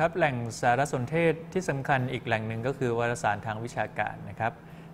ครับแหล่งสารสนเทศที่สำคัญอีกแหล่งหนึ่งก็คือวารสารทางวิชาการนะครับ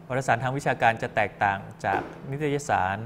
วารสารทางวิชาการจะแตกต่างจากนิตยสาร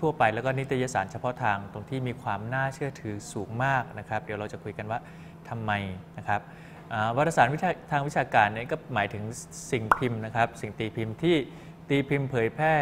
ทั่วไปแล้วก็นิตยสารเฉพาะทางตรงที่มีความน่าเชื่อถือสูงมากนะครับ เดี๋ยวเราจะคุยกันว่าทำไมนะครับวารสาราทางวิชาการเนี่ยก็หมายถึงสิ่งพิมพ์นะครับ สิ่งตีพิมพ์ที่ตีพิมพ์เผยแพร่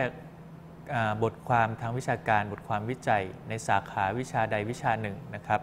บทความทางวิชาการ บทความวิจัย ในสาขาวิชาใดวิชาหนึ่งนะครับ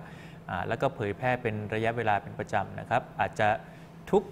แล้วก็เผยแพร่เป็นระยะเวลาเป็นประจำนะครับ อาจจะทุก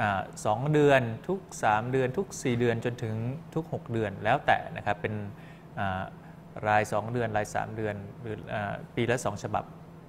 อสองเดือนทุก 3 เดือน ทุก 4 เดือนจนถึงทุก 6 เดือนแล้วแต่นะครับเป็นอ่าราย 2 เดือนราย 3 เดือนหรืออปีละ 2 ฉบับ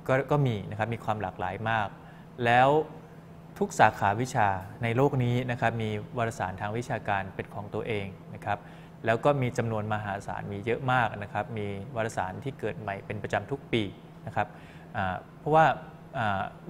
ก็ก็มีนะครับมีความหลากหลายมาก แล้วทุกสาขาวิชาในโลกนี้นะครับมีวารสารทางวิชาการเป็นของตัวเองนะครับแล้วก็มีจำนวนมหาศาลมีเยอะมากนะครับมีวารสารที่เกิดใหม่เป็นประจำทุกปีนะครับ เพราะว่า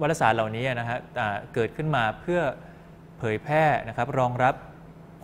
วารสารเหล่านี้นะฮะเกิดขึ้นมาเพื่อเผยแพร่นะครับรองรับ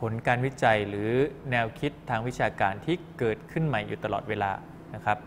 ผลการวิจัยหรือแนวคิดทางวิชาการที่เกิดขึ้นใหม่อยู่ตลอดเวลานะครับ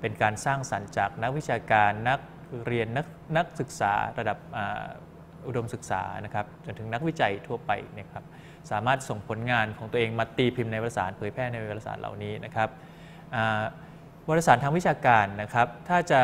เป็นการสร้างสรรค์จากนักวิชาการนักเรียนนักนักศึกษาระดับอุดมศึกษานะครับจนถึงนักวิจัยทั่วไปเนะครับสามารถส่งผลงานของตัวเองมาตีพิมพ์ในวารสารเผยแพร่ในวารสารเหล่านี้นะครับวารสารทางวิชาการนะครับ ถ้าจะ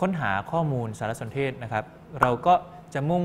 ค้นหาข้อมูลสารสนเทศนะครับ เราก็จะมุ่ง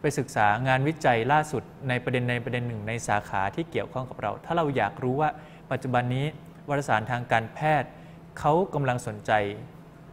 ไปศึกษางานวิจัยล่าสุดในประเด็นในประเด็นหนึ่งในสาขาที่เกี่ยวข้องกับเรา ถ้าเราอยากรู้ว่าปัจจุบันนี้วารสารทางการแพทย์เขากำลังสนใจ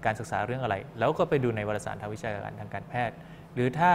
การศึกษาเรื่องอะไร แล้วก็ไปดูในวารสารทางวิชาการทางการแพทย์ หรือถ้า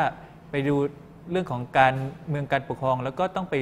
ไปดู เรื่องของการเมืองการปกครองแล้วก็ต้องไป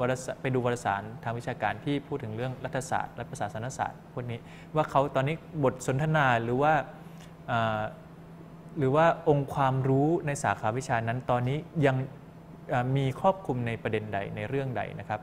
วารสไปดูวารสารทางวิชาการที่พูดถึงเรื่องรัฐศาสตร์ รัฐประศาสนศาสตร์พวกนี้ ว่าเขาตอนนี้บทสนทนาหรือว่าหรือว่าองค์ความรู้ในสาขาวิชานั้นตอนนี้ยังมีครอบคลุมในประเด็นใดในเรื่องใดนะครับ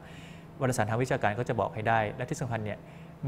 วารสารทางวิชาการก็จะบอกให้ได้ และที่สำคัญเนี่ย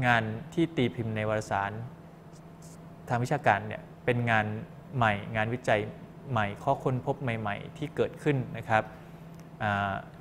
งานที่ตีพิมพ์ในวารสารทางวิชาการเนี่ยเป็นงานใหม่งานวิจัย ใหม่ข้อค้นพบใหม่ ๆ ที่เกิดขึ้นนะครับ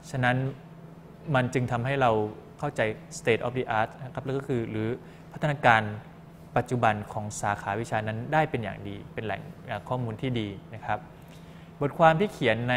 ฉะนั้นมันจึงทำให้เราเข้าใจ state of the art นะครับแล้วก็คือหรือพัฒนาการปัจจุบันของสาขาวิชานั้นได้เป็นอย่างดีเป็นแหล่งข้อมูลที่ดีนะครับ บทความที่เขียนใน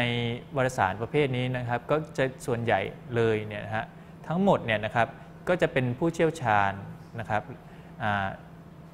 วารสารประเภทนี้นะครับ ก็จะส่วนใหญ่เลยเนี่ยนะฮะทั้งหมดเนี่ยนะครับก็จะเป็นผู้เชี่ยวชาญนะครับ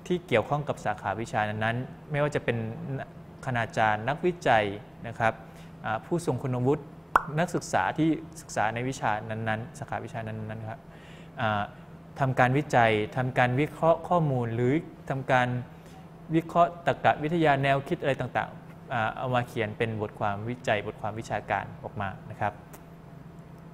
ที่เกี่ยวข้องกับสาขาวิชานั้นๆ ไม่ว่าจะเป็น คณาจารย์ นักวิจัยนะครับผู้ทรงคุณวุฒินักศึกษาที่ศึกษาในวิชานั้นๆสาขาวิชานั้นๆครับทำการวิจัยทำการวิเคราะห์ข้อมูล หรือทำการวิเคราะห์ตรรกะวิทยาแนวคิดอะไรต่างๆอ่าเอามาเขียนเป็นบทความวิจัย บทความวิชาการออกมานะครับ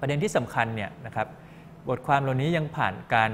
ประเด็นที่สำคัญเนี่ยนะครับบทความเหล่านี้ยังผ่านการ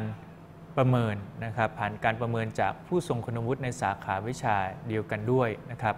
ประเมินนะครับ ผ่านการประเมินจากผู้ทรงคุณวุฒิในสาขาวิชาเดียวกันด้วยนะครับ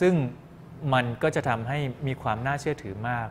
ซึ่งมันก็จะทำให้มีความน่าเชื่อถือมาก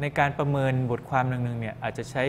ในการประเมินบทความหนึ่งๆเนี่ยอาจจะใช้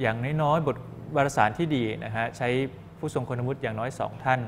อย่างน้อยๆบทวารสารที่ดีนะฮะใช้ผู้ทรงคุณวุฒิอย่างน้อยสองท่าน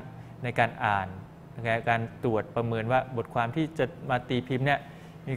ในการอ่านในการตรวจประเมินว่าบทความที่จะมาตีพิมพ์เนี่ยมี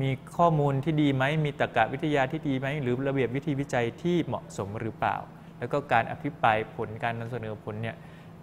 มีข้อมูลที่ดีไหมมีตรรกะวิทยาที่ดีไหมหรือระเบียบวิธีวิจัยที่เหมาะสมหรือเปล่า แล้วก็การอภิปรายผลการนำเสนอผลเนี่ย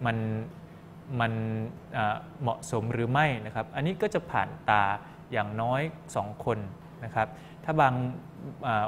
มัน มันเหมาะสมหรือไม่นะครับ อันนี้ก็จะผ่านตาอย่างน้อย 2 คนนะครับ ถ้าบาง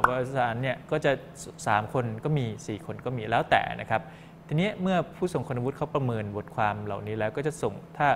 วารสารเนี่ยก็จะ 3 คนก็มี 4 คนก็มีแล้วแต่นะครับ ทีนี้เมื่อผู้ทรงคุณวุฒิเขาประเมินบทความเหล่านี้แล้วก็จะส่งถ้า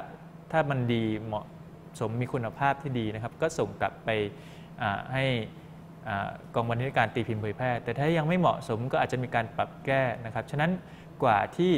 ถ้ามันดีเหมาะสมมีคุณภาพที่ดีนะครับ ก็ส่งกลับไปให้กองบรรณาธิการตีพิมพ์เผยแพร่แต่ถ้ายังไม่เหมาะสมก็อาจจะมีการปรับแก้นะครับ ฉะนั้นกว่าที่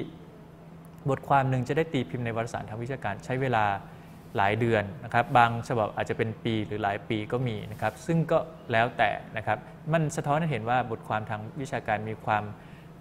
บทความหนึ่งจะได้ตีพิมพ์ในวารสารทางวิชาการใช้เวลาหลายเดือนนะครับ บางฉบับอาจจะเป็นปีหรือหลายปีก็มีนะครับ ซึ่งก็แล้วแต่นะครับ มันสะท้อนให้เห็นว่าบทความทางวิชาการมีความ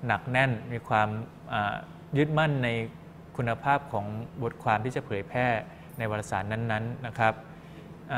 หนักแน่น มีความยึดมั่นในคุณภาพของบทความที่จะเผยแพร่ในวารสารนั้นๆนะครับอ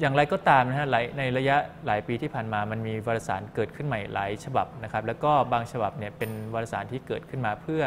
อย่างไรก็ตามนะฮะในระยะหลายปีที่ผ่านมามันมีวารสารเกิดขึ้นใหม่หลายฉบับนะครับ แล้วก็บางฉบับเนี่ยเป็นวารสารที่เกิดขึ้นมาเพื่อ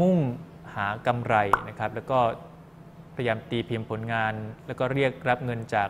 มุ่งหากำไรนะครับแล้วก็พยายามตีพิมพ์ผลงาน แล้วก็เรียกรับเงินจาก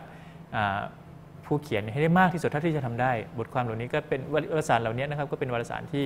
ผู้เขียนให้ได้มากที่สุดเท่าที่จะทำได้ บทความเหล่านี้ก็เป็นวารสารเหล่านี้นะครับก็เป็นวารสารที่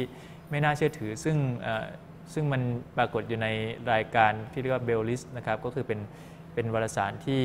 ไม่น่าเชื่อถือ ซึ่งซึ่งมันปรากฏอยู่ในรายการที่เรียกว่าเบลลิสนะครับก็คือเป็นเป็นวารสารที่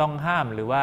ต้องห้ามหรือว่า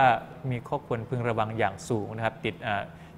มีข้อควรพึงระวังอย่างสูงนะครับ ติด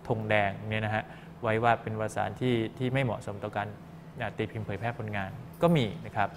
ธงแดงเนี่ยนะฮะไว้ว่าเป็นวารสารที่ที่ไม่เหมาะสมต่อการ ตีพิมพ์เผยแพร่ผลงานก็มีนะครับ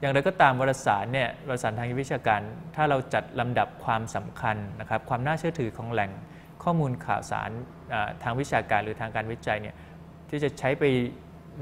อย่างไรก็ตามวารสารเนี่ยวารสารทางวิชาการ ถ้าเราจัดลำดับความสำคัญนะครับความน่าเชื่อถือของแหล่งข้อมูลข่าวสารทางวิชาการหรือทางการวิจัยเนี่ยที่จะใช้ไป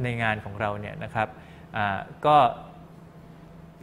ในงานของเราเนี่ยนะครับก็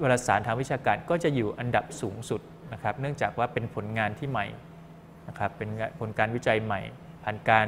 วารสารทางวิชาการก็จะอยู่อันดับสูงสุดนะครับ เนื่องจากว่าเป็นผลงานที่ใหม่นะครับเป็นผลการวิจัยใหม่ ผ่านการ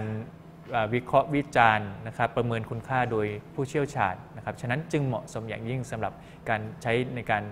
วิเคราะห์วิจารณ์นะครับประเมินคุณค่าโดยผู้เชี่ยวชาญนะครับฉะนั้นจึงเหมาะสมอย่างยิ่งสำหรับการใช้ในการ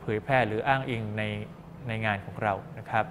เผยแพร่หรืออ้างอิงในในงานของเรานะครับ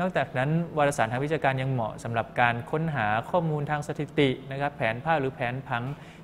นอกจากนั้นวารสารทางวิชาการยังเหมาะสำหรับการค้นหาข้อมูลทางสถิตินะครับแผนภาพหรือแผนผัง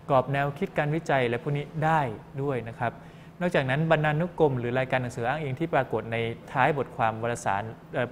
กรอบแนวคิดการวิจัย และพวกนี้ได้ด้วยนะครับนอกจากนั้นบรรณานุกรมหรือรายการหนังสืออ้างอิงที่ปรากฏในท้ายบทความวารสาร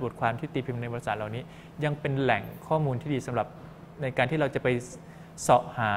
บทความที่ตีพิมพ์ในวารสารเหล่านี้ ยังเป็นแหล่งข้อมูลที่ดีสำหรับ ในการที่เราจะไปเสาะหา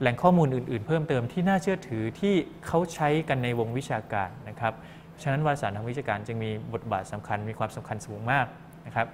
แหล่งข้อมูลอื่น ๆ เพิ่มเติมที่น่าเชื่อถือที่เขาใช้กันในวงวิชาการนะครับฉะนั้นวารสารทางวิชาการจึงมีบทบาทสำคัญมีความสำคัญสูงมากนะครับ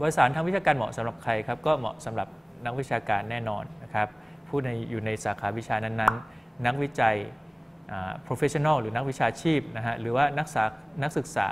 วารสารทางวิชาการเหมาะสำหรับใครครับก็เหมาะสำหรับนักวิชาการแน่นอนนะครับผู้ในอยู่ในสาขาวิชานั้นๆ นักวิจัย professional หรือนักวิชาชีพนะฮะหรือว่านักศึกษานักศึกษา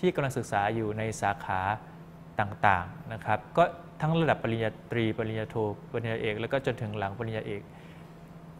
ที่กำลังศึกษาอยู่ในสาขา ต่างๆนะครับก็ทั้งระดับปริญญาตรี ปริญญาโทปริญญาเอก แล้วก็จนถึงหลังปริญญาเอก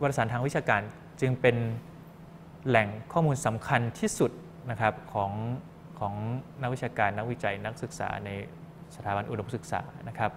วารสารทางวิชาการจึงเป็นแหล่งข้อมูลสำคัญที่สุดนะครับของของนักวิชาการนักวิจัยนักศึกษาในสถาบันอุดมศึกษานะครับ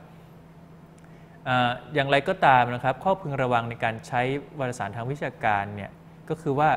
อย่างไรก็ตามนะครับ ข้อพึงระวังในการใช้วารสารทางวิชาการเนี่ยก็คือว่า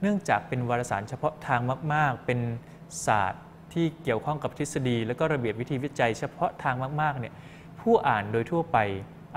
เนื่องจากเป็นวารสารเฉพาะทางมาก ๆ เป็นศาสตร์ ที่เกี่ยวข้องกับทฤษฎี และก็ระเบียบวิธีวิจัย เฉพาะทางมากๆเนี่ยผู้อ่านโดยทั่วไป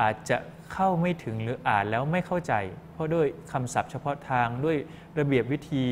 อาจจะเข้าไม่ถึงหรืออ่านแล้วไม่เข้าใจ เพราะด้วยคำศัพท์เฉพาะทางด้วยระเบียบวิธี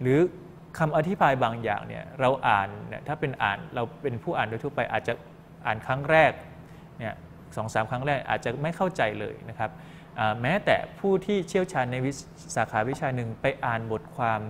หรือคำอธิบายบางอย่างเนี่ยเราอ่านเนี่ยถ้าเป็นอ่านเราเป็นผู้อ่านโดยทั่วไป อาจจะอ่านครั้งแรกเนี่ยสองสามครั้งแรกอาจจะไม่เข้าใจเลยนะครับแม้แต่ผู้ที่เชี่ยวชาญในสาขาวิชาหนึ่งไปอ่านบทความ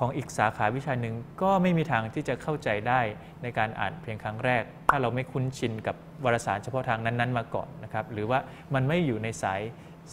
ของอีกสาขาวิชาหนึ่งก็ไม่มีทางที่จะเข้าใจได้ในการอ่านเพียงครั้งแรก ถ้าเราไม่คุ้นชินกับวารสารเฉพาะทางนั้นๆ มาก่อนนะครับหรือว่ามันไม่อยู่ในสาย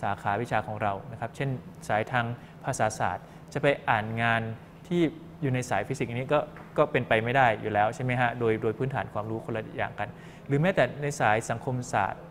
สาขาวิชาของเรานะครับ เช่นสายทางภาษาศาสตร์ จะไปอ่านงานที่อยู่ในสายฟิสิกส์นี้ก็ก็เป็นไปไม่ได้อยู่แล้วใช่ไหมฮะโดยโดยพื้นฐานความรู้คนละอย่างกัน หรือแม้แต่ในสายสังคมศาสตร์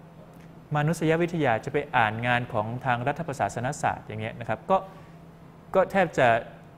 มนุษยวิทยาจะไปอ่านงานของทางรัฐประศาสนศาสตร์อย่างเงี้ยนะครับก็ก็แทบจะ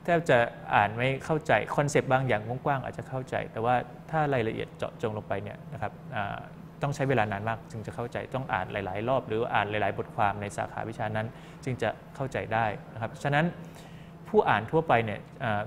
ทบจะอ่านไม่เข้าใจคอนเซปต์บางอย่างกว้างๆอาจจะเข้าใจ แต่ว่าถ้ารายละเอียดเจาะจงลงไปเนี่ยนะครับต้องใช้เวลานานมากจึงจะเข้าใจต้องอ่านหลาย ๆ รอบ หรืออ่านหลาย ๆ บทความในสาขาวิชานั้น จึงจะเข้าใจได้นะครับฉะนั้นผู้อ่านทั่วไปเนี่ย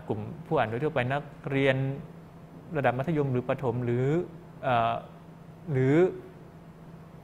กลุ่มผู้อ่านโดยทั่วไปนักเรียนระดับมัธยมหรือประถมหรือหรือ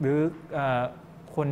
หรือคน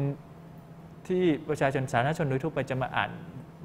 ที่ประชาชนสาธารณชนโดยทั่วไปจะมาอ่าน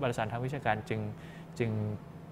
วารสารทางวิชาการจึง จึง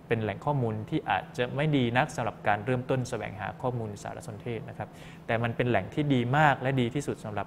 เป็นแหล่งข้อมูลที่อาจจะไม่ดีนักสำหรับการเริ่มต้นแสวงหาข้อมูลสารสนเทศนะครับ แต่มันเป็นแหล่งที่ดีมากและดีที่สุดสำหรับ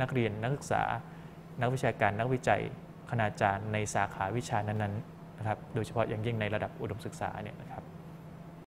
นักเรียนนักศึกษา นักวิชาการนักวิจัยคณาจารย์ในสาขาวิชานั้นๆนะครับ โดยเฉพาะอย่างยิ่งในระดับอุดมศึกษาเนี่ยนะครับ